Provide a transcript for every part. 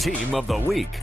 Team of the Week.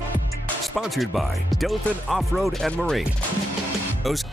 Sponsored by Dothan Off-Road and Marine. Those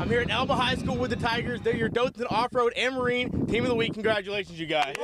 I'm here at Elba High School with the Tigers. They're your Dothan Off-Road and Marine Team of the Week. Congratulations, you guys.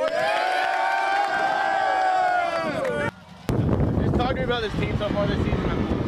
Just talk to me about this team so far this season.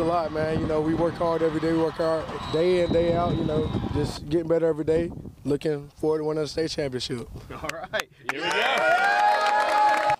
It means a lot, man. You know, we work hard every day. We work hard day in, day out. You know, just getting better every day. Looking forward to winning the state championship. All right, here we go.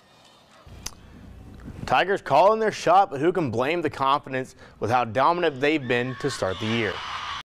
Tigers calling their shot, but who can blame the confidence with how dominant they've been to start the year?